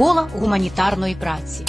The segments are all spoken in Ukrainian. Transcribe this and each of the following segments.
Школа гуманітарної праці.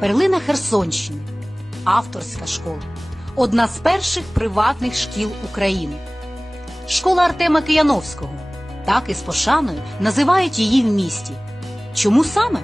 Перлина Херсонщини. Авторська школа. Одна з перших приватних шкіл України. Школа Артема Кияновського. Так і з пошаною називають її в місті. Чому саме?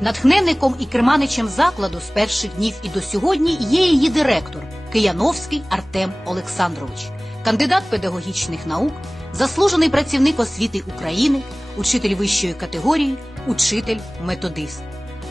Натхненником і керманичем закладу з перших днів і до сьогодні є її директор Кияновський Артем Олександрович, кандидат педагогічних наук, заслужений працівник освіти України, учитель вищої категорії, учитель-методист.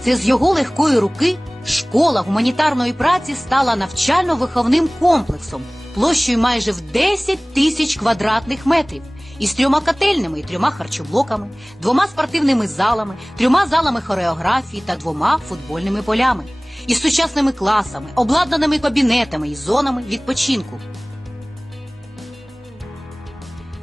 Це з його легкої руки школа гуманітарної праці стала навчально-виховним комплексом площею майже в 10 тисяч квадратних метрів із трьома котельнями і трьома харчоблоками, двома спортивними залами, трьома залами хореографії та двома футбольними полями, із сучасними класами, обладнаними кабінетами і зонами відпочинку.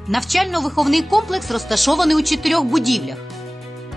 Навчально-виховний комплекс розташований у чотирьох будівлях: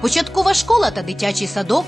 початкова школа та дитячий садок,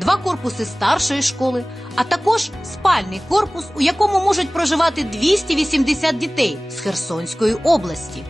два корпуси старшої школи, а також спальний корпус, у якому можуть проживати 280 дітей з Херсонської області.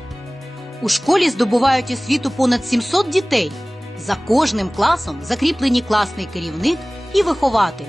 У школі здобувають освіту понад 700 дітей. За кожним класом закріплені класний керівник і вихователь.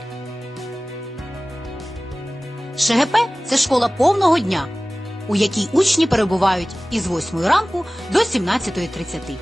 ШГП це школа повного дня, у якій учні перебувають із 8 ранку до 17.30.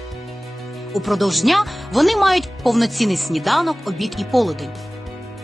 Упродовж дня вони мають повноцінний сніданок, обід і полудень.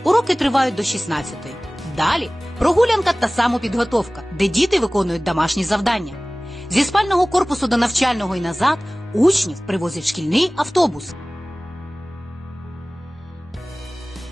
Уроки тривають до 16. Далі прогулянка та самопідготовка, де діти виконують домашні завдання. Зі спального корпусу до навчального і назад учнів привозять шкільний автобус.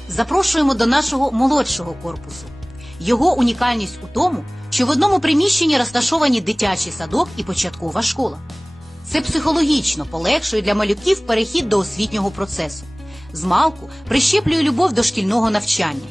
Запрошуємо до нашого молодшого корпусу. Його унікальність у тому, що в одному приміщенні розташовані дитячий садок і початкова школа. Це психологічно полегшує для малюків перехід до освітнього процесу. Змалку прищеплює любов до шкільного навчання.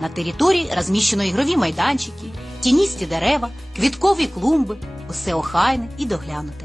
На території розміщено ігрові майданчики, тіністі дерева, квіткові клумби, усе охайне і доглянуте.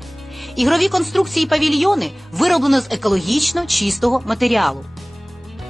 Ігрові конструкції павільйони вироблено з екологічно чистого матеріалу.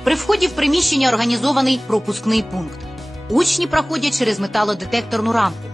При вході в приміщення організований пропускний пункт. Учні проходять через металодетекторну рамку.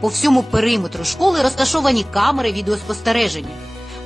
По всьому периметру школи розташовані камери відеоспостереження.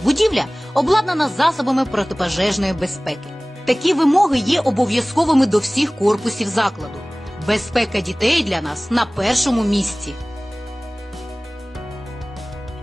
Будівля обладнана засобами протипожежної безпеки. Такі вимоги є обов'язковими до всіх корпусів закладу. Безпека дітей для нас на першому місці.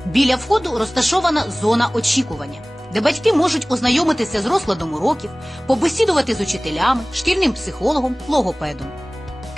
Біля входу розташована зона очікування, де батьки можуть ознайомитися з розкладом уроків, побесідувати з учителями, шкільним психологом, логопедом.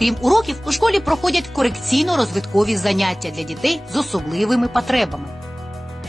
Крім уроків, у школі проходять корекційно-розвиткові заняття для дітей з особливими потребами.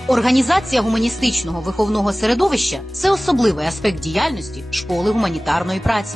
Організація гуманістичного виховного середовища це особливий аспект діяльності школи гуманітарної праці.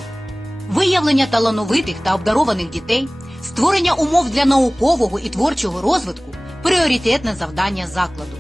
Виявлення талановитих та обдарованих дітей, створення умов для наукового і творчого розвитку пріоритетне завдання закладу.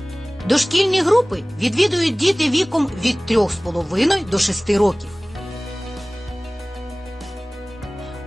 Дошкільні групи відвідують діти віком від 3,5 до 6 років.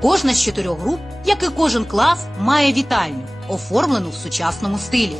Кожна з чотирьох груп, як і кожен клас, має вітальню, оформлену в сучасному стилі.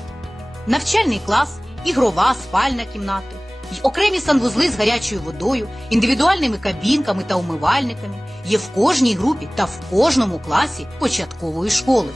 Навчальний клас, ігрова, спальна кімнати, й окремі санвузли з гарячою водою, індивідуальними кабінками та умивальниками є в кожній групі та в кожному класі початкової школи.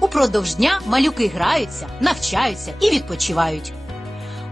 Упродовж дня малюки граються, навчаються і відпочивають.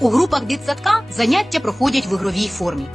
У групах дитсадка заняття проходять в ігровій формі.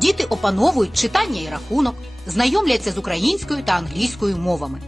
Діти опановують читання і рахунок, знайомляться з українською та англійською мовами.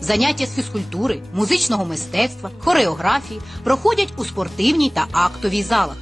Заняття з фізкультури, музичного мистецтва, хореографії проходять у спортивній та актовій залах.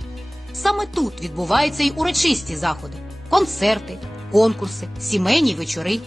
Саме тут відбуваються й урочисті заходи: концерти, конкурси, сімейні вечори.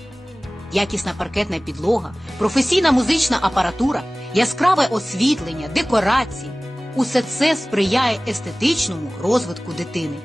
Якісна паркетна підлога, професійна музична апаратура, яскраве освітлення, декорації усе це сприяє естетичному розвитку дитини.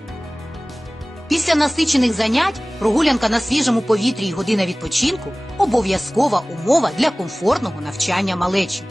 Після насичених занять прогулянка на свіжому повітрі і година відпочинку обов'язкова умова для комфортного навчання малечі.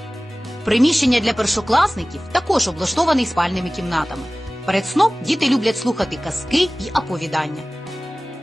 Приміщення для першокласників також облаштовані спальними кімнатами. Перед сном діти люблять слухати казки й оповідання.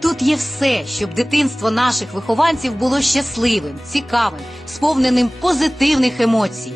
Тут є все, щоб дитинство наших вихованців було щасливим, цікавим, сповненим позитивних емоцій.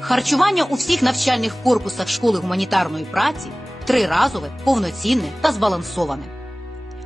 Харчування у всіх навчальних корпусах школи гуманітарної праці триразове, повноцінне та збалансоване.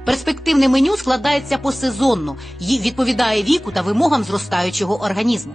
Перспективне меню складається посезонно і відповідає віку та вимогам зростаючого організму.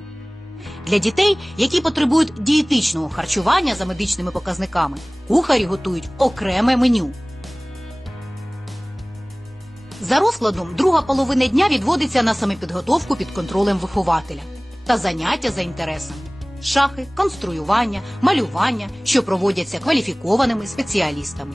Для дітей, які потребують дієтичного харчування за медичними показниками, кухарі готують окреме меню. За розкладом друга половина дня відводиться на самопідготовку під контролем вихователя та заняття за інтересами. Шахи, конструювання, малювання, що проводяться кваліфікованими спеціалістами.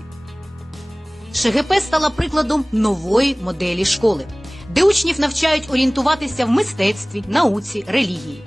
ШГП стала прикладом нової моделі школи, де учнів навчають орієнтуватися в мистецтві, науці, релігії.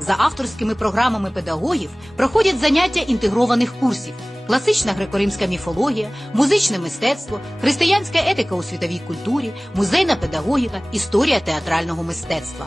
За авторськими програмами педагогів проходять заняття інтегрованих курсів: класична греко-римська міфологія, музичне мистецтво, християнська етика у світовій культурі, музейна педагогіка, історія театрального мистецтва.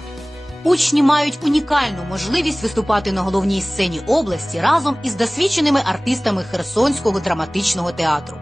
Учні мають унікальну можливість виступати на головній сцені області разом із досвідченими артистами Херсонського драматичного театру.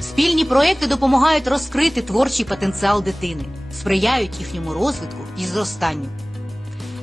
Спільні проекти допомагають розкрити творчий потенціал дитини, сприяють їхньому розвитку і зростанню.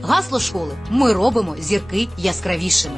Гасло школи ми робимо зірки яскравішими.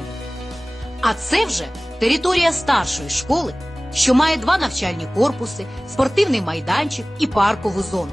А це вже територія старшої школи, що має два навчальні корпуси, спортивний майданчик і паркову зону.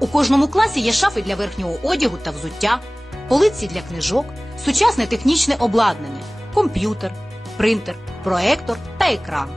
У кожному класі є шафи для верхнього одягу та взуття, полиці для книжок, сучасне технічне обладнання, комп'ютер, принтер, проектор та екран.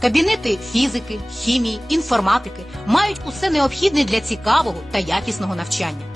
Кабінети фізики, хімії, інформатики мають усе необхідне для цікавого та якісного навчання.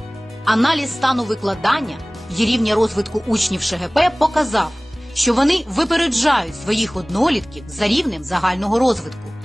Аналіз стану викладання і рівня розвитку учнів ШГП показав, що вони випереджають своїх однолітків за рівнем загального розвитку.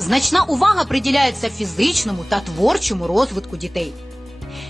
Значна увага приділяється фізичному та творчому розвитку дітей.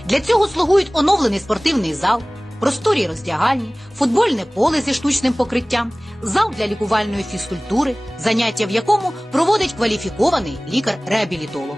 Для цього слугують оновлений спортивний зал, просторі роздягальні, футбольне поле зі штучним покриттям, зал для лікувальної фізкультури, заняття в якому проводить кваліфікований лікар-реабілітолог.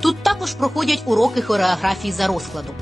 Тут також проходять уроки хореографії за розкладом.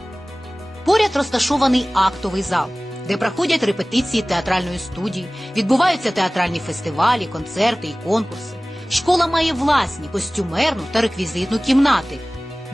Поряд розташований актовий зал, де проходять репетиції театральної студії, відбуваються театральні фестивалі, концерти і конкурси. Школа має власні костюмерну та реквізитну кімнати.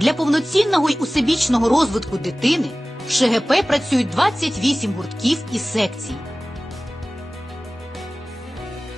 Для повноцінного й усебічного розвитку дитини в ШГП працюють 28 гуртків і секцій.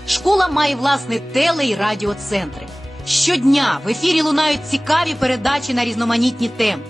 Школа має власне теле і радіоцентри. Щодня в ефірі лунають цікаві передачі на різноманітні теми,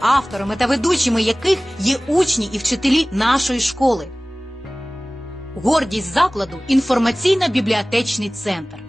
авторами та ведучими яких є учні і вчителі нашої школи. Гордість закладу інформаційно-бібліотечний центр.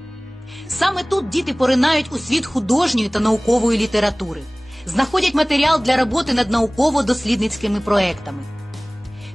Саме тут діти поринають у світ художньої та наукової літератури, знаходять матеріал для роботи над науково-дослідницькими проектами.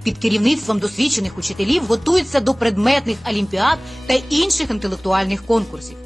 Під керівництвом досвідчених учителів готуються до предметних олімпіад та інших інтелектуальних конкурсів.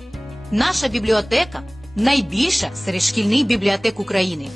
Наша бібліотека найбільша серед шкільних бібліотек України.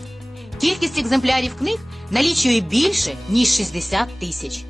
Кількість екземплярів книг налічує більше ніж 60 тисяч.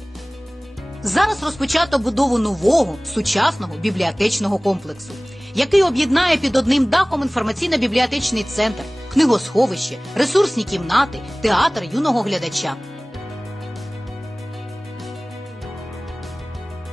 Зараз розпочато будову нового сучасного бібліотечного комплексу, який об'єднає під одним дахом інформаційно-бібліотечний центр, книгосховище, ресурсні кімнати, театр юного глядача.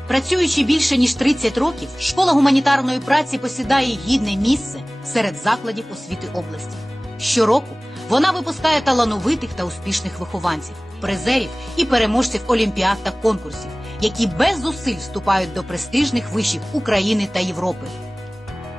Працюючи більше ніж 30 років, школа гуманітарної праці посідає гідне місце серед закладів освіти області. Щороку вона випускає талановитих та успішних вихованців, призерів і переможців олімпіад та конкурсів, які без зусиль вступають до престижних вишів України та Європи.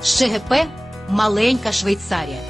ШГП маленька Швейцарія.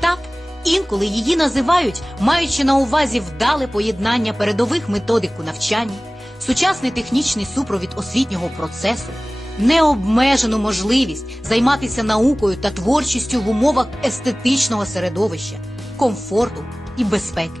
Так, інколи її називають, маючи на увазі вдале поєднання передових методик у навчанні, сучасний технічний супровід освітнього процесу, необмежену можливість займатися наукою та творчістю в умовах естетичного середовища, комфорту і безпеки.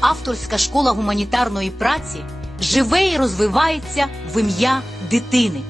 Авторська школа гуманітарної праці живе і розвивається в ім'я дитини,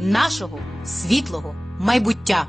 нашого світлого майбуття.